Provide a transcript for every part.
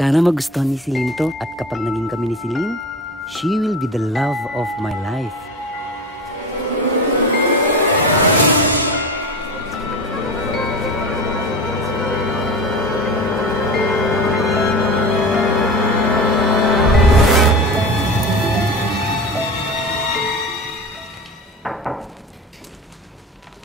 Sana magustuhan ni Celine to at kapag naging kami ni Celine, she will be the love of my life.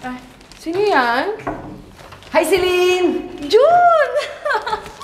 Ay, sino yan? Hi Celine! June!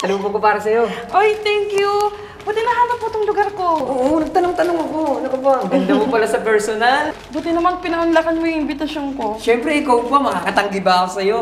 Salubong ko para sa'yo. Oy, thank you. Buti nahanap mo tong lugar ko. Oo, nagtanong-tanong ako. Ano ka ba? Ganda mo pala sa personal. Buti naman pinaunlakan mo yung imbitasyon ko. Siyempre, ikaw pa. Makakatanggi ba ako sa'yo?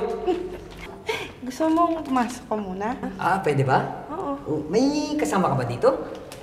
Gusto mong pumasok ka muna? Ah, pwede ba? Oo. Oh, May kasama ka ba dito?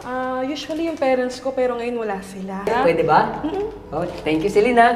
Ah, usually yung parents ko pero ngayon wala sila. Pwede ba? Oh, thank you, Celine, ha?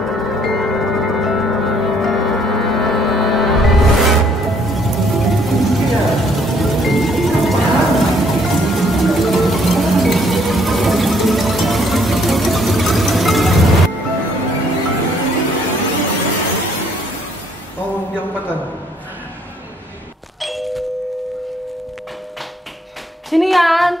Sino yan?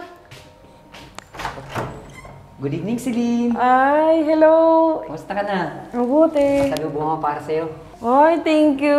Good evening, Celine. Ay, hello. Kumusta ka na? Mabuti. Salubong ako para sa'yo. Oy, thank you.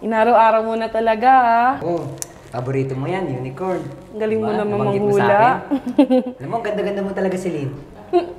Inaraw-araw mo na talaga, ah. Oh, paborito mo yan, unicorn. Ang galing mo naman Nabanggit mo manghula. akin. Alam mo, ang ganda-ganda mo talaga, Celine.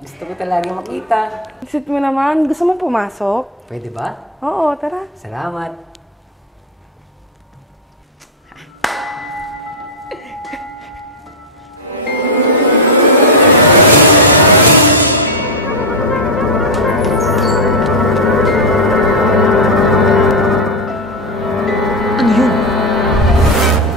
Gusto ko talaga makita. Exit mo naman. Gusto mo pumasok? Pwede ba? Oo, tara. Salamat.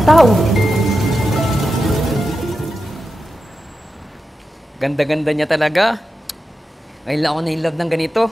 Naman tao. Ganda-ganda niya talaga. Ngayon lang ako na-inlove ng ganito.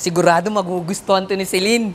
Sigurado magugustuhan to ni Celine.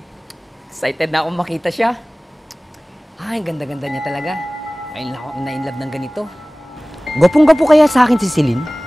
Excited na akong makita siya. Ay, ganda-ganda niya talaga. Ngayon lang ako na-inlove ng ganito. Gwapong-gwapo kaya sa akin si Celine?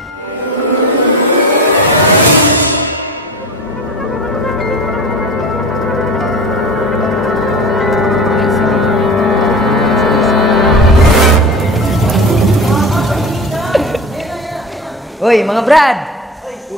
Uy, mga Brad!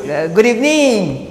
Uh, good evening!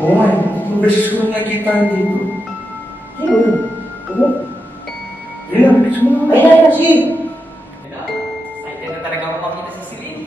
Oo nga, itong beses ko na nakita dito. Sino yun? Ano? Yan lang, gusto mo naman. Ay, ay, si! Excited na talaga ako makita si Celine.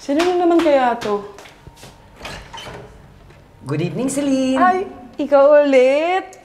Sino na naman kaya to? Good evening, Celine! Ay, ikaw ulit.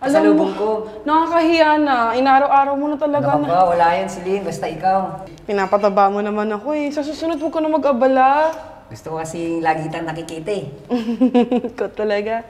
Pasalubong ko. nakakahiya na. Inaraw-araw mo na talaga Ano ka na. ba? Wala yan, Celine. Basta ikaw. Pinapataba mo naman ako eh. Sa susunod huwag ka na mag-abala. Gusto ko kasi lagi kitang nakikita eh. Ikaw talaga.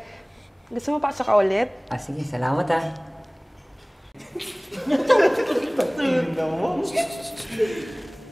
Gusto mo pasok ka ulit? Ah, sige. Salamat ah.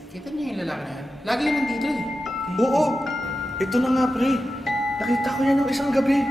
Kita niya yung lalaki na yan. Lagi yan nandito eh. Oo, ito na nga pre. Nakita ko yan ng isang gabi.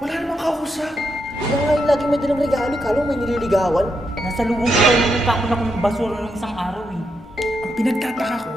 Wala namang kausap. Kaya nga yung lagi may dalang regalo, kalo may nililigawan. Nasa lubong ko tayo nagkakon ako ng basura ng isang araw eh. Ang pinagtataka ko,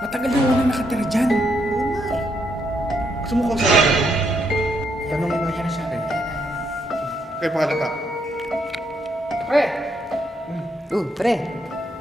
matagal na wala nakatira dyan. Oo nga eh. Gusto mo kausap ka Kaya natin. na siya rin. Kaya pangalata. Pre! Oh, pre.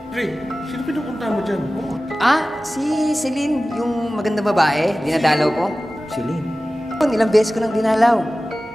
Pre, sino pinupunta mo dyan? Oo. Ah, si Celine, yung maganda babae, dinadalaw ko. Celine? Ilang beses ko nang dinalaw.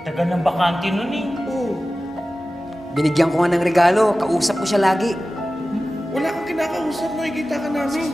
Tagal ng bakante nun eh. Oo. Binigyan ko nga ng regalo, kausap ko siya lagi. Wala kang kinakausap, nakikita ka namin.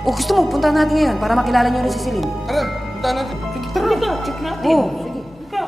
O gusto mo, punta natin ngayon para makilala niyo rin si Celine. Tara, punta natin. Halika, check natin. Oo. Halika.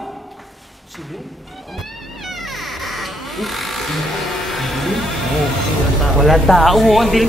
Wala tao. Wala tao. Uy!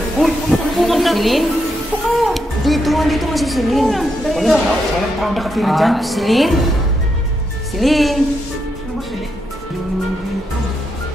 Pupunta! Silin? Ito ka! Dito, andito nga si Wala tao. Wala tao dyan. Silin? Silin? Ano ba Silin? Dito.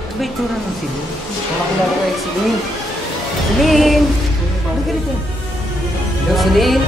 Ano ba itura ng Silin? Wala kilala ko yung Silin. Silin! Ano ka? Hello, Silin?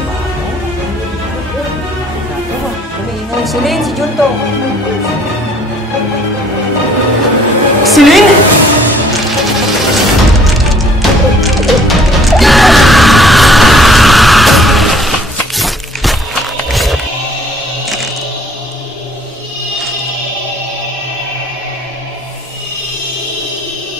Kumiingon. Silin, si Junto. Silin! Céline